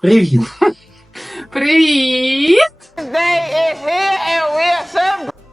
Привіт! Привіт!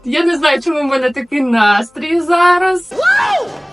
Я не знаю, чому в мене такий настрій зараз.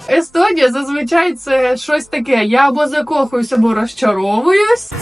Естонія зазвичай це щось таке. Я або закохуюсь, або розчаровуюсь.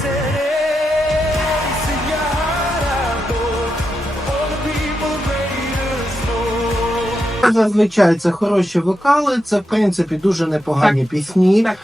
Зазвичай це хороші вокали, це в принципі дуже непогані пісні. Так.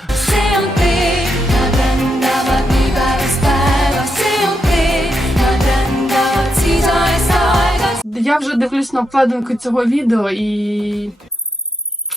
Я вже дивлюсь на обкладинку цього відео і.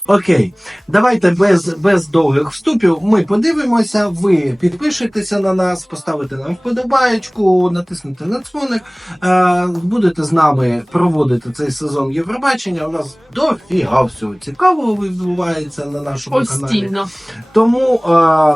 Окей, давайте без, без довгих вступів. Ми подивимося. Ви підпишетеся на нас, поставите нам вподобаєчку, натиснете на дзвоник. Е, будете з нами проводити цей сезон Євробачення. У нас дофіга всього цікавого відбувається на нашому каналі. Постійно. Тому, е,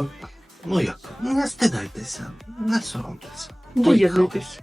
ну як, не стидайтеся, не соромтеся. Доєднуйтесь.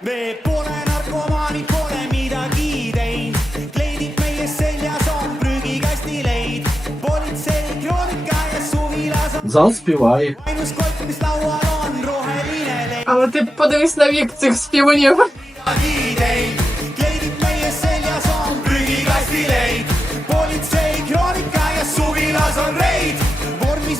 Me pole narkomaanid, pole midagi teinud, kleidid meie seljas on prügikasti leid. politsei kroonika ja suvilas on Зал співає. ainus kott, mis laual on roheline leid. Але ти подивись на вік цих співунів. midagi teinud,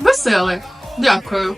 Веселе. Дякую.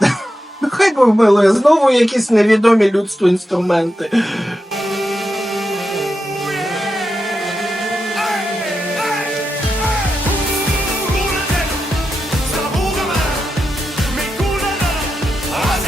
Хай помилує, знову якісь невідомі людству інструменти.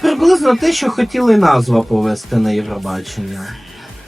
Приблизно те, що хотіли назва повести на Євробачення.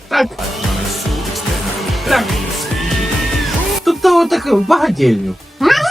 Так. Так. Тобто отак в багадільню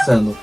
сцену.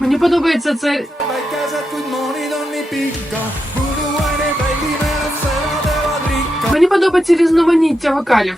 Мені подобається це. väikesed, kuid moonid on nii pikka, puuduaine pällimehed sõna teevad rikka. Мені подобається різноманіття вокалів.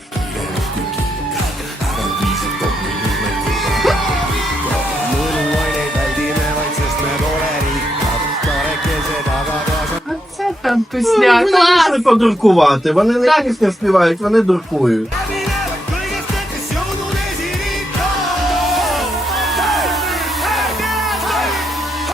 Пісня. Вони Клас! вийшли подуркувати, вони не Так. пісню співають, вони дуркують.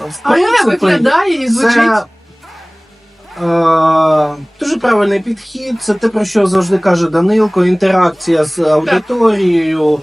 В Але виглядає і звучить. Це е, дуже правильний підхід. Це те, про що завжди каже Данилко. Інтеракція з аудиторією.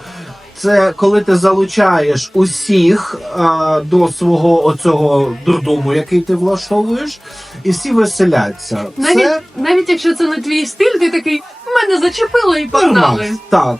Це коли ти залучаєш усіх е, до свого оцього дурдому, який ти влаштовуєш, і всі веселяться. Навіть, Це навіть якщо це не твій стиль, ти такий, мене зачепило і погнали. Так.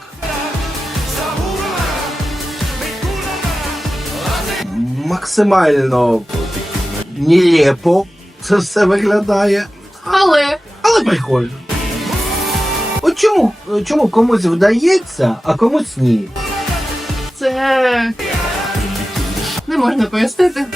Максимально нелепо це все виглядає. Але Але прикольно. От чому, чому комусь вдається, а комусь ні? Це не можна пояснити.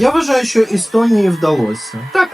Я вважаю, що Естонії вдалося. Так.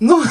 Ну.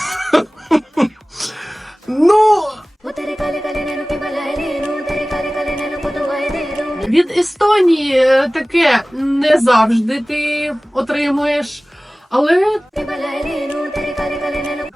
Від Естонії е, таке не завжди ти отримуєш. Але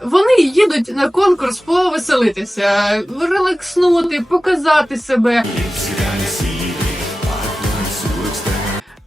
вони їдуть на конкурс повеселитися, релакснути, показати себе.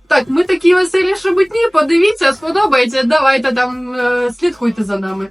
Так, ми такі веселі шебутні, подивіться, сподобається. Давайте там е, слідкуйте за нами.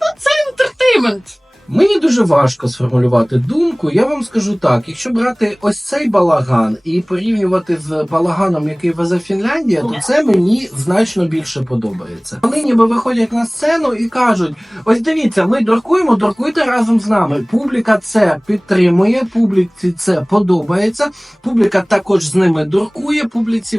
Ну, це інтертеймент. Мені дуже важко сформулювати думку. Я вам скажу так: якщо брати ось цей балаган і порівнювати з балаганом, який везе Фінляндія, то це мені значно більше подобається. Вони ніби виходять на сцену і кажуть: ось дивіться, ми дуркуємо, дуркуйте разом з нами. Публіка це підтримує, публіці це подобається. Публіка також з ними дуркує, публіці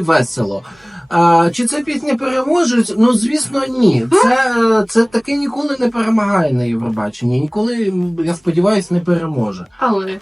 весело. А, чи це пісня переможе? Ну звісно, ні. Це, це таке ніколи не перемагає на Євробаченні. Ніколи, я сподіваюся, не переможе. Але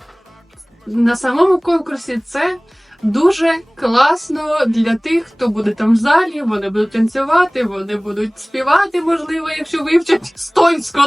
на самому конкурсі це дуже класно для тих, хто буде там в залі, вони будуть танцювати, вони будуть співати, можливо, якщо вивчать стонсько.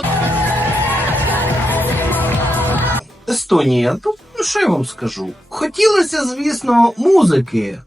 Естонія, ну, ну що я вам скажу? Хотілося, звісно, музики,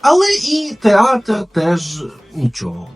але і театр теж нічого.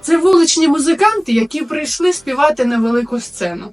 Це вуличні музиканти, які прийшли співати на велику сцену.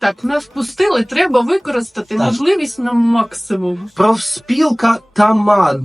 Так, нас пустили, треба використати Так. можливість на максимум. Профспілка Тамад.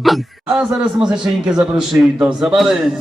A zaraz muzyczynki zaproszę do zabawy.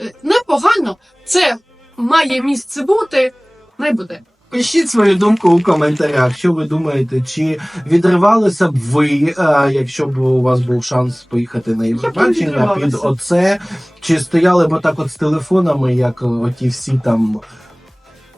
Е, Непогано, це має місце бути, не буде. Пишіть свою думку у коментарях, що ви думаєте, чи відривалися б ви, е, якщо б у вас був шанс поїхати на Євробачення під оце, чи стояли б отак от з телефонами, як оті всі там.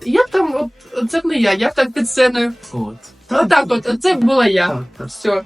Я там, от це не я, я так під сценою. От. Отак, от, це була я. Так, так. Все.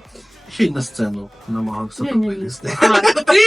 Ще й на сцену намагався Ні-ні-ні. вилізти. А, ти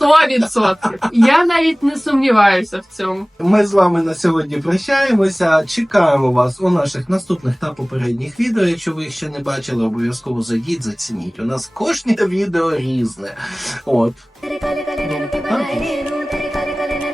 100%. Я навіть не сумніваюся в цьому. Ми з вами на сьогодні прощаємося. Чекаємо вас у наших наступних та попередніх відео. Якщо ви їх ще не бачили, обов'язково зайдіть, зацініть. У нас кожне відео різне. От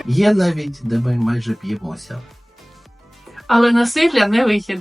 є навіть, де ми майже п'ємося. Але насилля не вихід.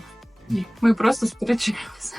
Ні. Ми просто сперечаємося.